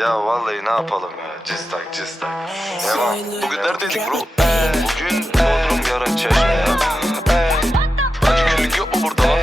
Ya vallahi ne yapalım ya. Cistak cistak. Devam. Bugün neredeydik bro? Bugün Bodrum yarın Çeşme ya. Kaç günlük yok mu burada lan?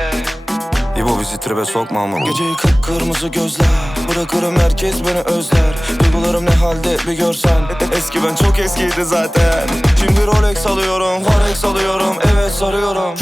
İbo bizi tribe sokma ama. Geceyi kıpkırmızı gözler Bırakırım herkes beni özler Duygularım ne halde bir görsen Eski ben çok eskiydi zaten Şimdi Rolex alıyorum Forex alıyorum Evet sarıyorum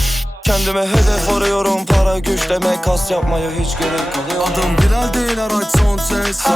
Kendime hedef arıyorum Para güç demek kas yapmaya hiç gerek kalıyor Adım Bilal değil araç son ses prenses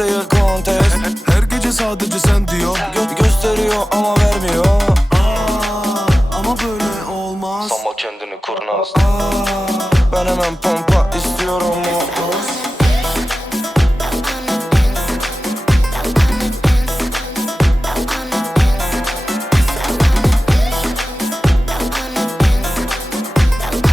değil kontes. Her gece sadece sen diyor. Gö- gösteriyor ama vermiyor. Aa, Ama böyle olmaz. Sanma kendini kurnaz. Aa, Ben hemen pompa istiyorum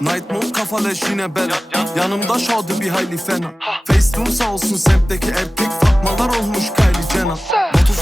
Night mode kafa leş yine bela Yanımda şadı bir hayli fena. Facetune sağ olsun semtteki erkek Fatmalar olmuş Kylie Jenner.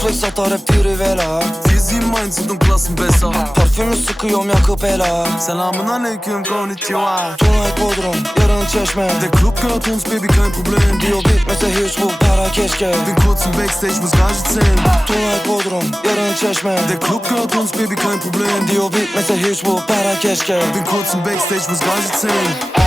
Flex atar hep Trivela Diziyim mindset'ın klasın besa Parfümü sıkıyorum yakıp ela. Selamun aleyküm konnichiwa Tonight Bodrum, yarın Çeşme. Der Club uns baby kein Problem. Diyor bitmese hiç bu para keşke. Bin kurz im Backstage muss Gage zählen Tonight Bodrum, yarın Çeşme. Der Club gehört uns baby kein Problem Diyor bitmese hiç bu para keşke. Bin kurz im Backstage muss Gage zählen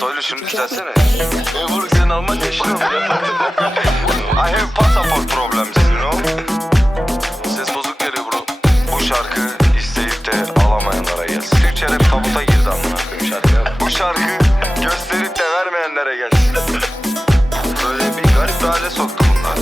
Soylu şunu düzelsene. E Buruk senin Almanca işin oldu ya. Rap tabuta girdi amına koyayım şarkı. ya. Bu şarkı gösterip de vermeyenlere gelsin. Böyle bir garip bir hale soktu bunlar.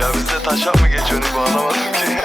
Ya bizde taşak mı geçiyor bu anlamadım ki.